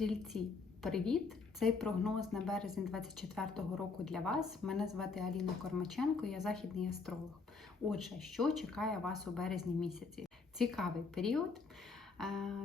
Стрільці, привіт! Цей прогноз на березень 24-го року для вас. Мене звати Аліна Кормаченко, я західний астролог. Отже, що чекає вас у березні місяці? Цікавий період.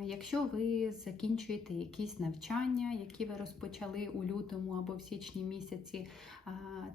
Якщо ви закінчуєте якісь навчання, які ви розпочали у лютому або в січні місяці,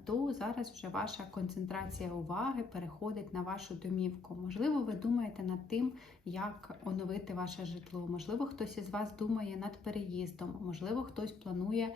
то зараз вже ваша концентрація уваги переходить на вашу домівку. Можливо, ви думаєте над тим, як оновити ваше житло. Можливо, хтось із вас думає над переїздом, можливо, хтось планує е,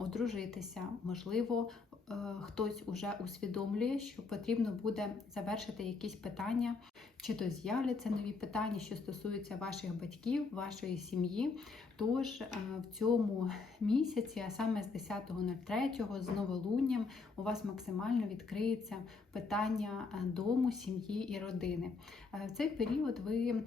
одружитися, можливо, е, хтось уже усвідомлює, що потрібно буде завершити якісь питання, чи то з'являться нові питання, що стосуються ваших батьків, вашої сім'ї. Тож е, в цьому місяці, а саме з 10.03, з новолунням, у вас максимально відкриється питання е, дому, сім'ї і родини. Е, В цей період ви,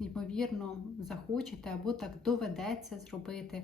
ймовірно, захочете або так доведеться зробити,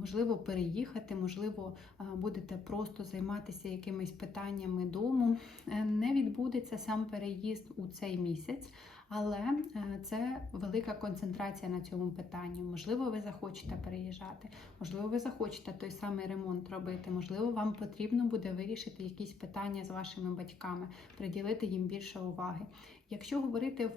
можливо, переїхати, можливо, будете просто займатися якимись питаннями дому. Не відбудеться сам переїзд у цей місяць. Але е, це велика концентрація на цьому питанні. Можливо, ви захочете переїжджати, можливо, ви захочете той самий ремонт робити, можливо, вам потрібно буде вирішити якісь питання з вашими батьками, приділити їм більше уваги. Якщо говорити в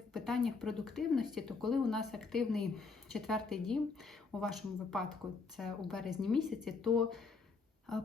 питаннях продуктивності, то коли у нас активний четвертий дім, у вашому випадку це у березні місяці, то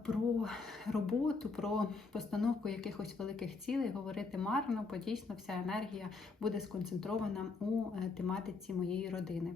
про роботу, про постановку якихось великих цілей говорити марно, бо дійсно вся енергія буде сконцентрована у е, тематиці моєї родини.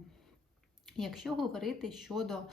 Якщо говорити щодо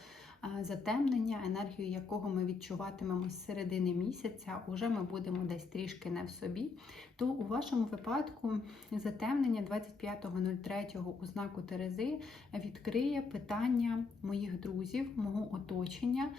затемнення, енергію якого ми відчуватимемо з середини місяця, уже ми будемо десь трішки не в собі, то у вашому випадку затемнення 25.03 у знаку Терези відкриє питання моїх друзів, мого оточення.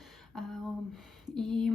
І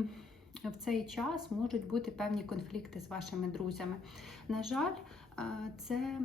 в цей час можуть бути певні конфлікти з вашими друзями. На жаль, це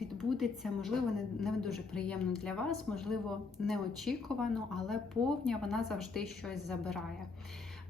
відбудеться, можливо, не, не дуже приємно для вас, можливо, неочікувано, але повня вона завжди щось забирає.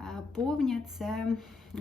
Е, Повня це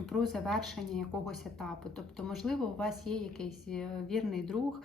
про завершення якогось етапу. Тобто, можливо, у вас є якийсь е, вірний друг,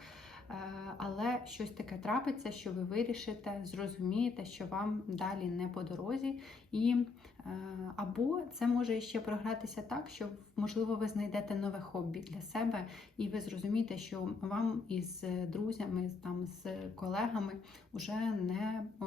але щось таке трапиться, що ви вирішите, зрозумієте, що вам далі не по дорозі, і е, або це може ще програтися так, що можливо ви знайдете нове хобі для себе, і ви зрозумієте, що вам із друзями, там з колегами вже не е,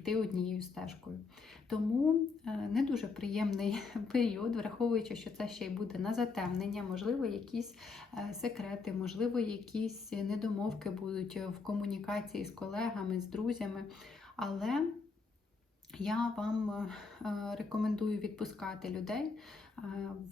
йти однією стежкою. Тому е, не дуже приємний період, враховуючи, що це ще й буде на затемнення, можливо, якісь е, секрети, можливо, якісь недомовки будуть в комунікації з колегами, з друзями. Але я вам е, рекомендую відпускати людей.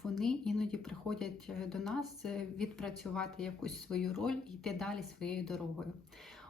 Вони іноді приходять до нас відпрацювати якусь свою роль і йти далі своєю дорогою.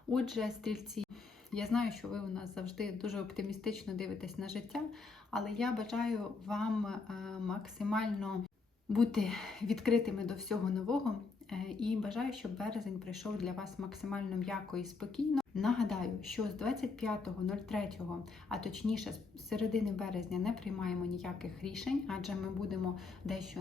Отже, стрільці, я знаю, що ви у нас завжди дуже оптимістично дивитесь на життя, але я бажаю вам е, максимально бути відкритими до всього нового е, і бажаю, щоб березень прийшов для вас максимально м'яко і спокійно. Нагадаю, що з 25.03, а точніше з середини березня, не приймаємо ніяких рішень, адже ми будемо дещо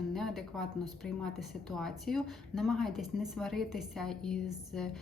неадекватно сприймати ситуацію. Намагайтесь не сваритися із е,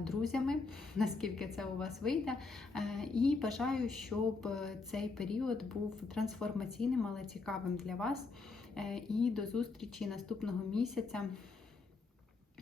друзями, наскільки це у вас вийде. Е, І бажаю, щоб цей період був трансформаційним, але цікавим для вас. Е, І до зустрічі наступного місяця.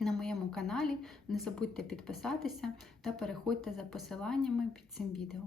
На моєму каналі не забудьте підписатися та переходьте за посиланнями під цим відео.